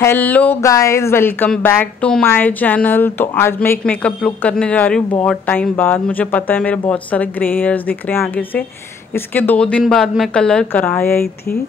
Hello guys welcome back to my channel तो आज मैं एक मेकअप लुक करने जा रही हूँ बहुत टाइम बाद। मुझे पता है मेरे बहुत सारे ग्रे हेयर्स दिख रहे हैं आगे से। इसके दो दिन बाद मैं कलर कराया ही थी।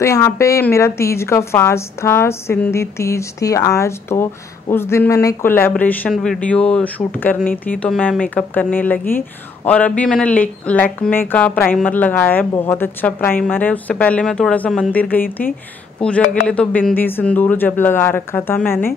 तो यहाँ पे मेरा तीज का फास्ट था, सिंधी तीज थी आज तो उस दिन मैंने कोलेब्रेशन वीडियो शूट करनी थी तो मैं मेकअप करने लगी। और अभी मैंने लैक्मे का प्राइमर लगाया है, बहुत अच्छा प्राइमर है। उससे पहले मैं थोड़ा सा मंदिर गई थी, पूजा के लिए तो बिंदी सिंदूर जब लगा रखा था मैंने।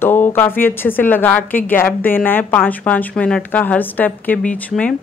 तो काफ़ी अच्छे से लगा के गैप देना है पाँच पाँच मिनट का हर स्टेप के बीच में।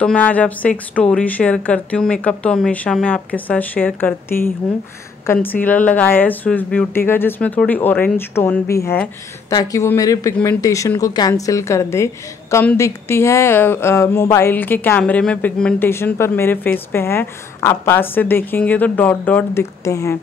तो मैं आज आपसे एक स्टोरी शेयर करती हूँ। मेकअप तो हमेशा मैं आपके साथ शेयर करती ही हूँ। कंसीलर लगाया है स्विस ब्यूटी का, जिसमें थोड़ी ऑरेंज टोन भी है, ताकि वो मेरे पिगमेंटेशन को कैंसिल कर दे। कम दिखती है मोबाइल के कैमरे में पिगमेंटेशन पर मेरे फेस पे है। आप पास से देखेंगे तो डॉट डॉट दिखते हैं।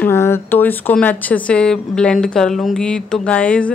तो इसको मैं अच्छे से ब्लेंड कर लूँगी। तो गाइज़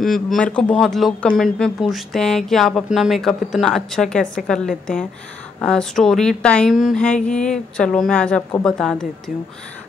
मेरे को बहुत लोग कमेंट में पूछते हैं कि आप अपना मेकअप इतना अच्छा कैसे कर लेते हैं। स्टोरी टाइम है ये। चलो, मैं आज आपको बता देती हूँ।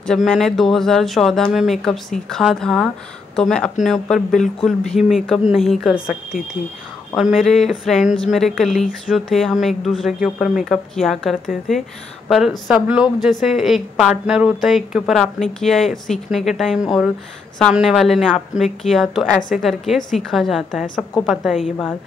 जब मैंने 2014 में मेकअप सीखा था तो मैं अपने ऊपर बिल्कुल भी मेकअप नहीं कर सकती थी। और मेरे फ्रेंड्स मेरे कलीग्स जो थे, हम एक दूसरे के ऊपर मेकअप किया करते थे। पर सब लोग जैसे एक पार्टनर होता है, एक के ऊपर आपने किया है सीखने के टाइम और सामने वाले ने आपने किया तो ऐसे करके सीखा जाता है। सबको पता है ये बात।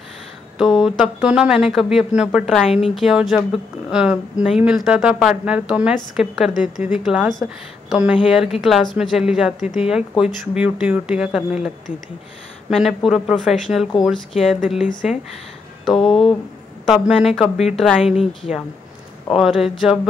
तो तब तो ना मैंने कभी अपने ऊपर ट्राई नहीं किया और जब नहीं मिलता था पार्टनर तो मैं स्किप कर देती थी क्लास तो मैं हेयर की क्लास में चली जाती थी या कुछ ब्यूटी व्यूटी का करने लगती थी। मैंने पूरा प्रोफेशनल कोर्स किया है दिल्ली से तो तब मैंने कभी ट्राई नहीं किया। और जब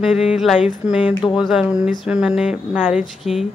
मेरी लाइफ में 2019 में मैंने मैरिज की,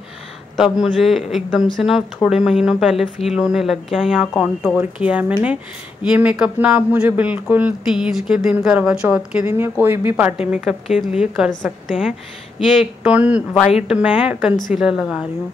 तब मुझे एकदम से ना थोड़े महीनों पहले फ़ील होने लग गया, यहाँ कॉन्टोर किया है मैंने। ये मेकअप ना आप मुझे बिल्कुल तीज के दिन करवा चौथ के दिन या कोई भी पार्टी मेकअप के लिए कर सकते हैं। ये एक टोन वाइट मैं कंसीलर लगा रही हूँ।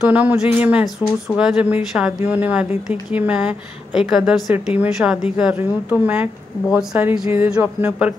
तो ना मुझे ये महसूस हुआ जब मेरी शादी होने वाली थी कि मैं एक अदर सिटी में शादी कर रही हूँ तो मैं बहुत सारी चीज़ें जो अपने ऊपर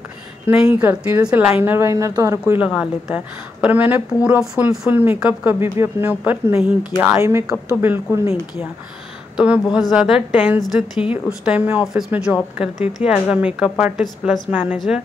नहीं करती, जैसे लाइनर वाइनर तो हर कोई लगा लेता है, पर मैंने पूरा फुल फुल मेकअप कभी भी अपने ऊपर नहीं किया आई मेकअप तो बिल्कुल नहीं किया। तो मैं बहुत ज़्यादा टेंस्ड थी, उस टाइम मैं ऑफ़िस में जॉब करती थी as a makeup artist plus manager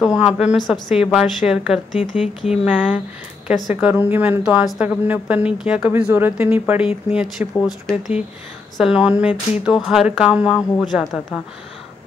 तो वहाँ पे मैं सबसे ये बात शेयर करती थी कि मैं कैसे करूँगी। मैंने तो आज तक अपने ऊपर नहीं किया, कभी ज़रूरत ही नहीं पड़ी इतनी अच्छी पोस्ट पे थी सलोन में थी तो हर काम वहाँ हो जाता था।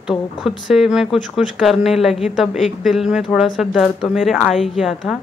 तो खुद से मैं कुछ कुछ करने लगी, तब एक दिल में थोड़ा सा डर तो मेरे आ ही गया था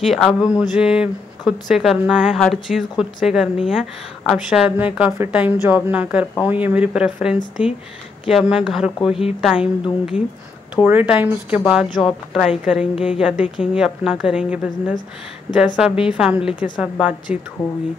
कि अब मुझे खुद से करना है, हर चीज़ खुद से करनी है। अब शायद मैं काफ़ी टाइम जॉब ना कर पाऊँ, ये मेरी प्रेफरेंस थी कि अब मैं घर को ही टाइम दूँगी। थोड़े टाइम उसके बाद जॉब ट्राई करेंगे या देखेंगे, अपना करेंगे बिज़नेस जैसा भी फैमिली के साथ बातचीत होगी।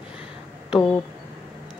तो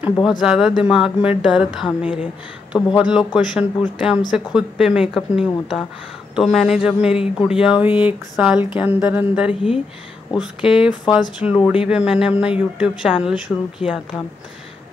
बहुत ज़्यादा दिमाग में डर था मेरे। तो बहुत लोग क्वेश्चन पूछते हैं, हमसे खुद पे मेकअप नहीं होता। तो मैंने जब मेरी गुड़िया हुई एक साल के अंदर अंदर ही, उसके फ़र्स्ट लोड़ी पे मैंने अपना यूट्यूब चैनल शुरू किया था।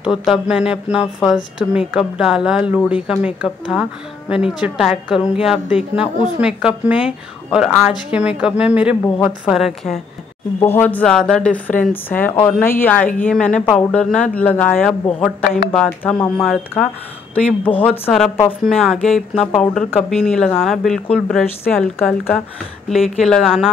तो तब मैंने अपना फ़र्स्ट मेकअप डाला लोड़ी का मेकअप था। मैं नीचे टैग करूँगी, आप देखना, उस मेकअप में और आज के मेकअप में मेरे बहुत फ़र्क है। बहुत ज़्यादा डिफरेंस है। और ना ये ये मैंने पाउडर ना लगाया बहुत टाइम बाद था मम्मा अर्थ का। तो ये बहुत सारा पफ में आ गया। इतना पाउडर कभी नहीं लगाना। बिल्कुल ब्रश से हल्का हल्का लेके लगाना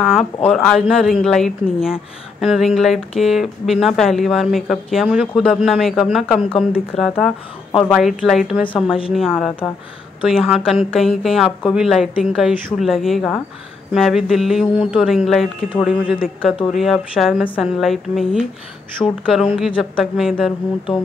आप। और आज ना रिंग लाइट नहीं है। मैंने रिंग लाइट के बिना पहली बार मेकअप किया। मुझे खुद अपना मेकअप ना कम कम दिख रहा था। और वाइट लाइट में समझ नहीं आ रहा था। तो यहाँ कहीं कहीं आपको भी लाइटिंग का इशू लगेगा। मैं भी दिल्ली हूँ तो रिंग लाइट की थोड़ी मुझे दिक्कत हो रही है। अब शायद मैं सनलाइट में ही शूट करूँगी जब तक मैं इधर हूँ तो।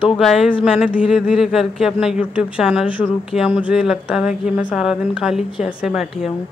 तो गाइज़ मैंने धीरे धीरे करके अपना यूट्यूब चैनल शुरू किया। मुझे लगता था कि मैं सारा दिन खाली कैसे बैठी रहूँ?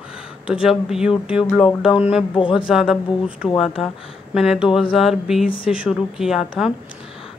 तो जब यूट्यूब लॉकडाउन में बहुत ज़्यादा बूस्ट हुआ था, मैंने 2020 से शुरू किया था।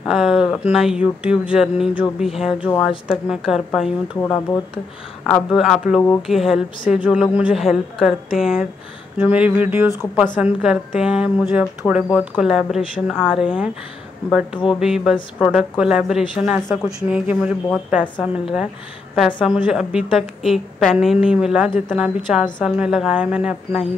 अपना यूट्यूब जर्नी जो भी है, जो आज तक मैं कर पाई हूँ थोड़ा बहुत। अब आप लोगों की हेल्प से जो लोग मुझे हेल्प करते हैं, जो मेरी वीडियोस को पसंद करते हैं, मुझे अब थोड़े बहुत कोलेब्रेशन आ रहे हैं। बट वो भी बस प्रोडक्ट कोलेब्रेशन ऐसा कुछ नहीं है कि मुझे बहुत पैसा मिल रहा है। पैसा मुझे अभी तक एक पैने नहीं मिला, जितना भी चार साल में लगाया मैंने अपना ही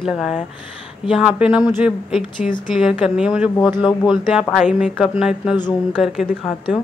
लगाया है। यहाँ पे ना मुझे एक चीज़ क्लियर करनी है। मुझे बहुत लोग बोलते हैं आप आई मेकअप ना इतना जूम करके दिखाते हो।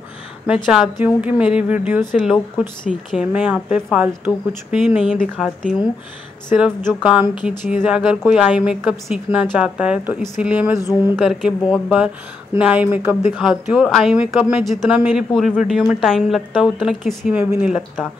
मैं चाहती हूँ कि मेरी वीडियो से लोग कुछ सीखें। मैं यहाँ पे फालतू कुछ भी नहीं दिखाती हूँ। सिर्फ़ जो काम की चीज़ है अगर कोई आई मेकअप सीखना चाहता है तो इसीलिए मैं जूम करके बहुत बार मैं आई मेकअप दिखाती हूँ। और आई मेकअप में जितना मेरी पूरी वीडियो में टाइम लगता है उतना किसी में भी नहीं लगता।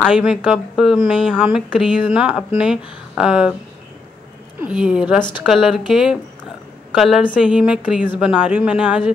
आई मेकअप में यहाँ मैं क्रीज़ ना अपने आ, ये रस्ट कलर के कलर से ही मैं क्रीज़ बना रही हूँ। मैंने आज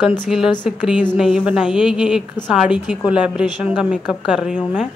कंसीलर से क्रीज़ नहीं बनाई है। ये एक साड़ी की कोलेब्रेशन का मेकअप कर रही हूँ मैं।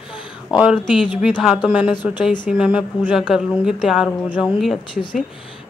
और तीज भी था तो मैंने सोचा इसी में मैं पूजा कर लूँगी, तैयार हो जाऊँगी अच्छी सी।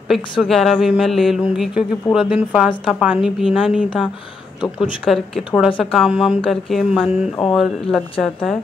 पिक्स वगैरह भी मैं ले लूँगी क्योंकि पूरा दिन फास्ट था, पानी पीना नहीं था। तो कुछ करके, थोड़ा सा काम वाम करके मन और लग जाता है।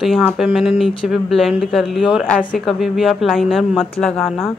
तो यहाँ पे मैंने नीचे भी ब्लेंड कर लिया और ऐसे कभी भी आप लाइनर मत लगाना।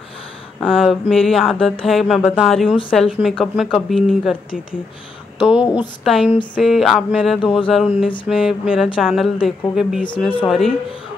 आ, मेरी आदत है मैं बता रही हूँ सेल्फ मेकअप में कभी नहीं करती थी। तो उस टाइम से आप मेरे 2019 में मेरा चैनल देखोगे 20 में सॉरी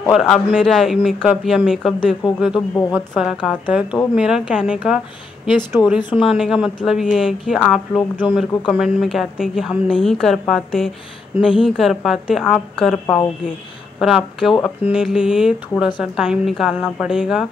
और अब मेरा मेकअप या मेकअप देखोगे तो बहुत फ़र्क आता है। तो मेरा कहने का ये स्टोरी सुनाने का मतलब ये है कि आप लोग जो मेरे को कमेंट में कहते हैं कि हम नहीं कर पाते नहीं कर पाते आप कर पाओगे। पर आपको अपने लिए थोड़ा सा टाइम निकालना पड़ेगा।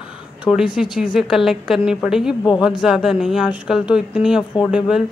थोड़ी सी चीज़ें कलेक्ट करनी पड़ेगी। बहुत ज़्यादा नहीं। आजकल तो इतनी अफोर्डेबल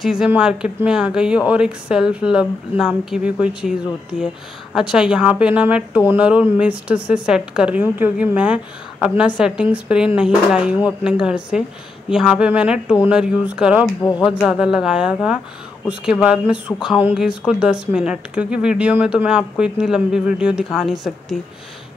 चीज़ें मार्केट में आ गई है और एक सेल्फ लव नाम की भी कोई चीज़ होती है। अच्छा यहाँ पे ना मैं टोनर और मिस्ट से सेट कर रही हूँ क्योंकि मैं अपना सेटिंग स्प्रे नहीं लाई हूँ अपने घर से। यहाँ पे मैंने टोनर यूज़ करा, बहुत ज़्यादा लगाया था। उसके बाद मैं सुखाऊँगी इसको दस मिनट, क्योंकि वीडियो में तो मैं आपको इतनी लंबी वीडियो दिखा नहीं सकती।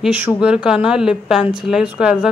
ये शुगर का ना लिप पेंसिल है, इसको एज अ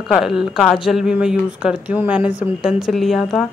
काजल भी मैं यूज़ करती हूँ। मैंने सिमटन से लिया था।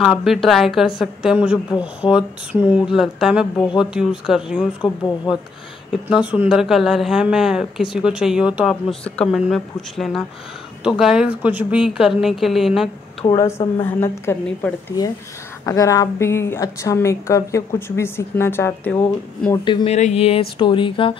आप भी ट्राई कर सकते हैं। मुझे बहुत स्मूथ लगता है। मैं बहुत यूज़ कर रही हूँ इसको बहुत। इतना सुंदर कलर है। मैं किसी को चाहिए हो तो आप मुझसे कमेंट में पूछ लेना। तो गाइस कुछ भी करने के लिए ना थोड़ा सा मेहनत करनी पड़ती है। अगर आप भी अच्छा मेकअप या कुछ भी सीखना चाहते हो मोटिव मेरा ये है स्टोरी का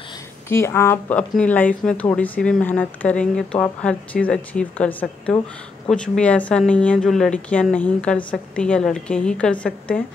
कि आप अपनी लाइफ में थोड़ी सी भी मेहनत करेंगे तो आप हर चीज़ अचीव कर सकते हो। कुछ भी ऐसा नहीं है जो लड़कियाँ नहीं कर सकती या लड़के ही कर सकते हैं।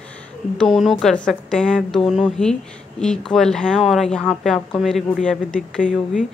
दोनों कर सकते हैं, दोनों ही इक्वल हैं और यहाँ पे आपको मेरी गुड़िया भी दिख गई होगी,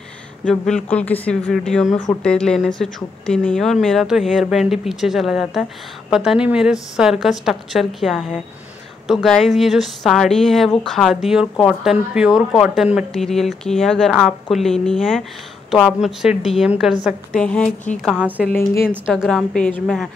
जो बिल्कुल किसी भी वीडियो में फुटेज लेने से छूटती नहीं है और मेरा तो हेयर बैंड ही पीछे चला जाता है। पता नहीं मेरे सर का स्ट्रक्चर क्या है। तो गाइज़ ये जो साड़ी है वो खादी और कॉटन प्योर कॉटन मटेरियल की है। अगर आपको लेनी है तो आप मुझसे डीएम कर सकते हैं कि कहाँ से लेंगे इंस्टाग्राम पेज में है।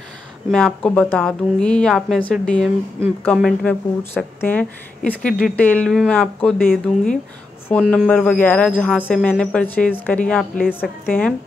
मैं आपको बता दूँगी या आप मेरे से डीएम कमेंट में पूछ सकते हैं। इसकी डिटेल भी मैं आपको दे दूँगी। फ़ोन नंबर वगैरह जहाँ से मैंने परचेज़ करी, आप ले सकते हैं।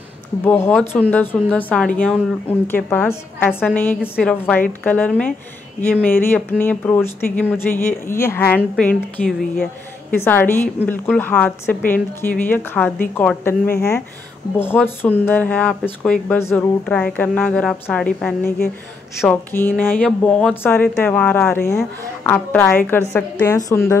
बहुत सुंदर सुंदर साड़ियाँ उन, उनके पास। ऐसा नहीं है कि सिर्फ़ वाइट कलर में। ये मेरी अपनी अप्रोच थी कि मुझे ये ये हैंड पेंट की हुई है। ये साड़ी बिल्कुल हाथ से पेंट की हुई है, खादी कॉटन में है। बहुत सुंदर है, आप इसको एक बार ज़रूर ट्राई करना अगर आप साड़ी पहनने के शौकीन हैं या बहुत सारे त्यौहार आ रहे हैं, आप ट्राई कर सकते हैं। सुंदर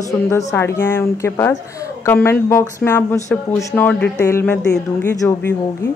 सुंदर साड़ियाँ हैं उनके पास। कमेंट बॉक्स में आप मुझसे पूछना और डिटेल में दे दूँगी, जो भी होगी।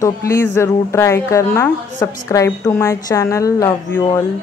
तो प्लीज़ ज़रूर ट्राई करना। Subscribe to my channel love you all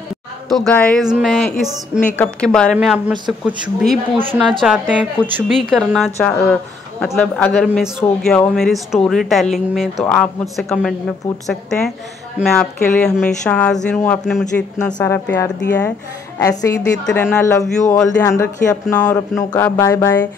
तो गाइज़ मैं इस मेकअप के बारे में आप मुझसे कुछ भी पूछना चाहते हैं, कुछ भी करना चाह मतलब अगर मिस हो गया हो मेरी स्टोरी टेलिंग में तो आप मुझसे कमेंट में पूछ सकते हैं। मैं आपके लिए हमेशा हाजिर हूँ, आपने मुझे इतना सारा प्यार दिया है। ऐसे ही देते रहना लव यू ऑल ध्यान रखिए अपना और अपनों का। बाय बाय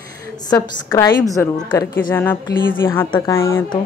सब्सक्राइब ज़रूर करके जाना प्लीज़ यहाँ तक आए हैं तो।